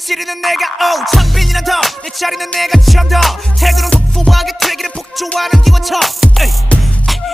지르는 내가 오! 창빈이란 더내 자리는 내가 참더. 태그는 폭포하게 되기를 폭주하는 기관총 에이.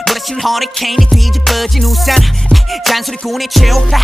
몰아치는 허리케인이 뒤집어진 우산. 잔소리꾼의 최후라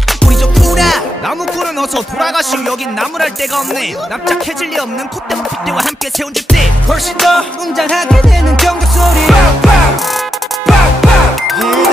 나 나무꾼은 어서 돌아가시오. 여긴 나무랄 데가 없네. 납작해질 리 없는 콧대와 핏대와 함께 세운 집들. 훨씬 더 웅장하게 되는 경적 소리. 악당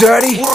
dirty. Man,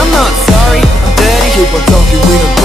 I'm not sorry. I'm dirty. Keep on talking, we don't.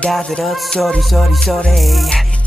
다 들었어. 소리 소리 소리.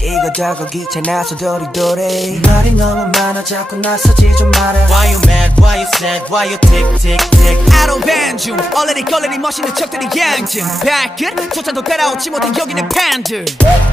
이거저거 귀찮아서 도리도리. 말이 너무 많아. 자꾸 나서지 좀 마라. Why you mad, why you sad, why you tick tick tick? I don't ban 중 얼레리 걸레리 멋있는 척들이 양증 발끝 조차도 따라오지 못한 여기는 팬들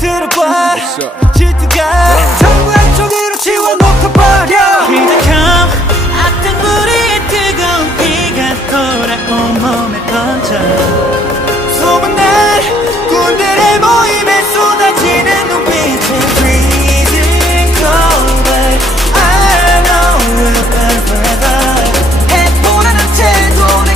들어봐. 질투가 전부 한쪽으로 치워놓고 버려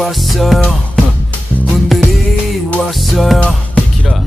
왔어요. 군들이 왔어요.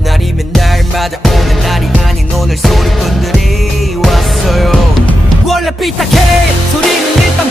날이면 날마다 오는 날이 아닌 오늘 소리꾼들이 왔어요. 원래 삐딱해 소리는 일단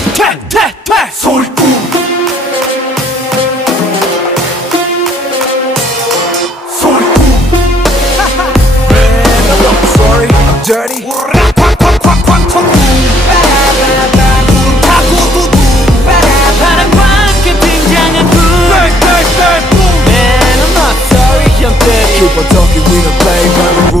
Talking, we don't play by the rules.